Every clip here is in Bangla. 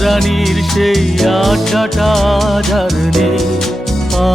রানীর সেই আড্ডাটা আজার নেই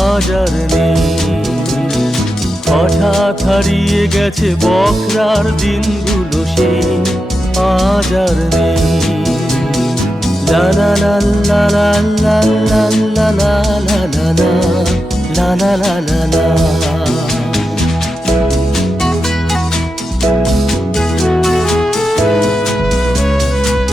আজার নেই হঠাৎ হারিয়ে গেছে বকরার দিনগুলো সেই আজার নেই লা লা লা লা লা লা লা লা লা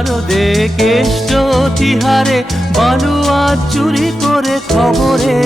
গারদে কেষ্ট তিহারে, বালুয়া চুরি করে খবরে।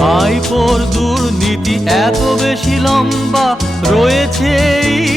হাইপোর দুর্নীতি এত বেশি লম্বা, রয়েছে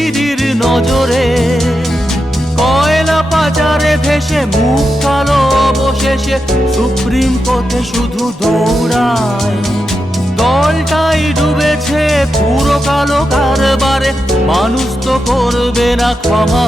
ইডির নজরে। কয়লা পাচারে ভেসে মুখ কালো অবশেষে, সুপ্রিম কোর্টে শুধু দৌড়ায়। দলটাই ডুবেছে পুরো কালো কারবারে, মানুষ তো করবে না ক্ষমা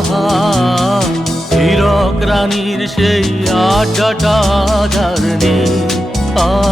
রানীর সেই আড্ডাটা আজার নেই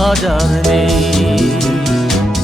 আজার নেই।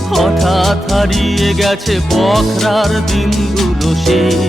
হঠাৎ হারিয়ে গেছে বখরার দিনগুলো সেই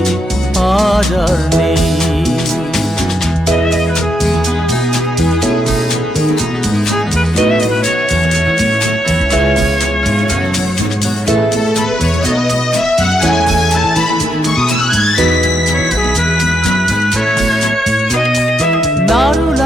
আজার নেই।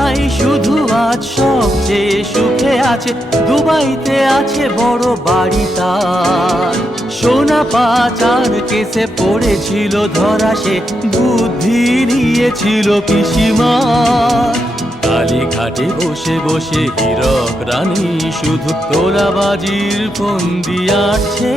নারুলাই শুধু আজ সবচেয়ে সুখে আছে, দুবাইতে আছে বড় বাড়ি তার। সোনা পাচার কেসে পড়েছিল ধরা, সে বুদ্ধি নিয়েছিল পিসিমার কালীঘাটে বসে বসে হীরক রানী শুধু তোলাবাজির ফন্দি আটছে।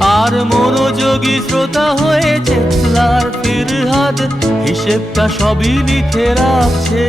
আর মনোযোগী শ্রোতা হয়েছে লার ফিরহাদ, হিসেবটা সবই লিখে রাখছে।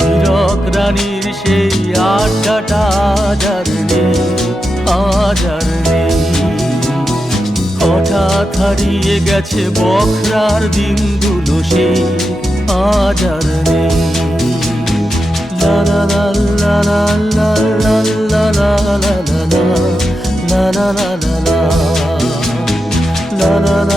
হীরক রানীর সেই আড্ডাটা আজার নেই আজার নেই। হঠাৎ হারিয়ে গেছে বখরার দিনগুলো সেই আজার নেই।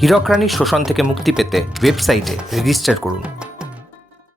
হীরক রানীর শোষণ থেকে মুক্তি পেতে ওয়েবসাইটে রেজিস্টার করুন।